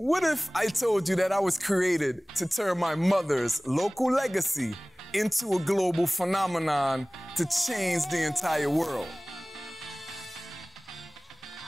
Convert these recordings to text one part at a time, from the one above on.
What if I told you that I was created to turn my mother's local legacy into a global phenomenon to change the entire world?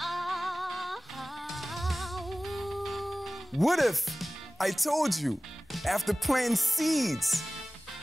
Uh-huh. What if I told you, after planting seeds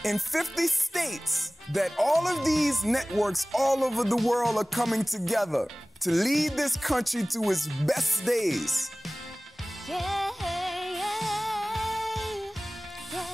in 50 states, that all of these networks all over the world are coming together to lead this country to its best days?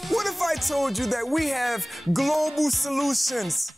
What if I told you that we have global solutions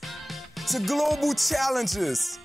to global challenges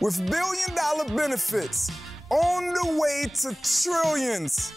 with billion dollar benefits on the way to trillions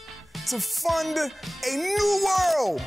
to fund a new world?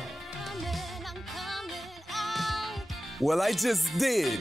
Well, I just did.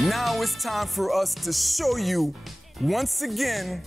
Now it's time for us to show you once again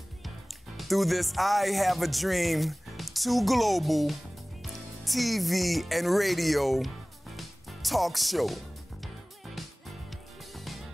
through this I Have a Dream to Global TV and radio talk show.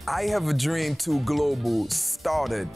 I Have a Dream to Global started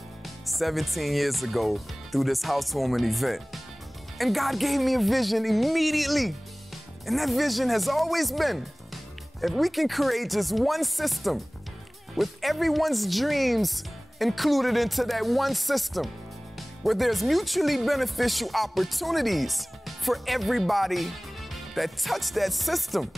17 years ago through this housewarming event. And God gave me a vision immediately. And that vision has always been if we can create just one system with everyone's dreams included into that one system, where there's mutually beneficial opportunities for everybody that touch that system,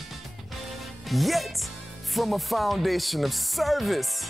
yet from a foundation of service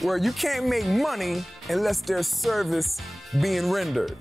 where you can't make money unless there's service being rendered.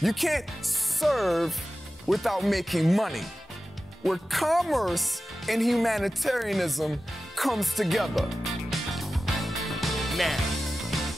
You can't serve without making money, where commerce and humanitarianism comes together. Now,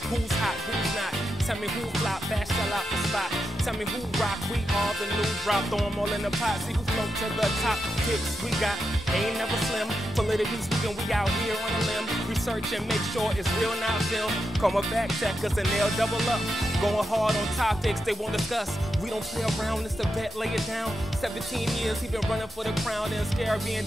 who's hot, who's not? Tell me who flop, fast sell out the spot. Tell me who rock, we all the new drop. Throw them all in the pot, see who float to the top. Kicks we got, ain't never slim. Politically speaking, we out here on a limb. Research and make sure it's real, not film. My fact checkers and they'll double up. Going hard on topics they won't discuss. We don't play around, it's a bet, lay it down. 17 years he been running for the crown, and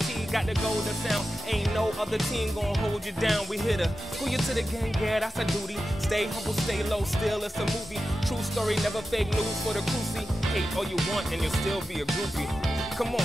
T got the golden sound. Ain't no other team gonna hold you down. We hit her, school you to the game, yeah, that's a duty. Stay humble, stay low, still it's a movie. True story, never fake news for the cruci. Hate all you want and you'll still be a groupie. Come on.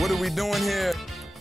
What are we doing here?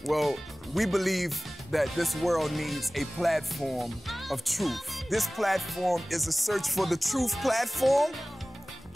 Well, we believe that this world needs a platform of truth. This platform is a search for the truth platform,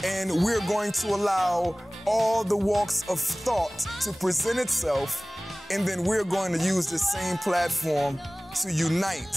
and we're going to allow all the walks of thought to present itself, and then we're going to use the same platform to unite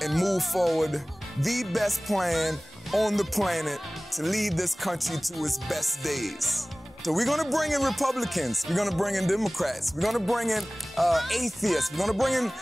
and move forward the best plan on the planet to lead this country to its best days. So we're gonna bring in Republicans, we're gonna bring in Democrats, we're gonna bring in uh, atheists, we're gonna bring in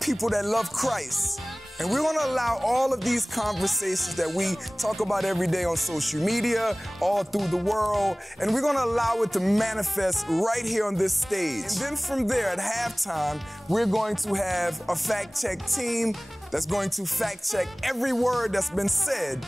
people that love Christ. And we're gonna allow all of these conversations that we talk about every day on social media, all through the world, and we're gonna allow it to manifest right here on this stage. And then from there, at halftime, we're going to have a fact check team that's going to fact check every word that's been said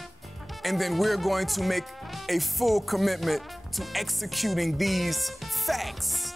and then we're going to make a full commitment to executing these facts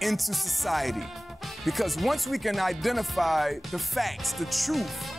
into society. Because once we can identify the facts, the truth,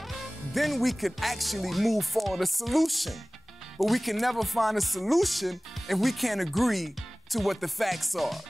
then we could actually move forward a solution. But we can never find a solution if we can't agree to what the facts are.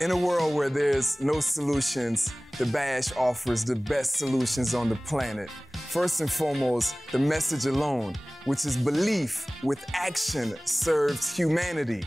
In a world where there's no solutions, the Bash offers the best solutions on the planet. First and foremost, the message alone, which is belief with action serves humanity.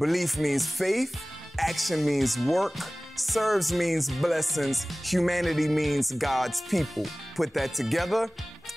Belief means faith, action means work, serves means blessings, humanity means God's people. Put that together,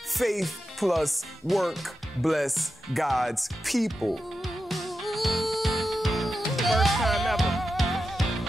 faith plus work bless God's people.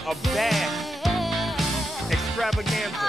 A bad extravaganza.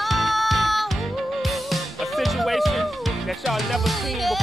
A situation that y'all never seen before.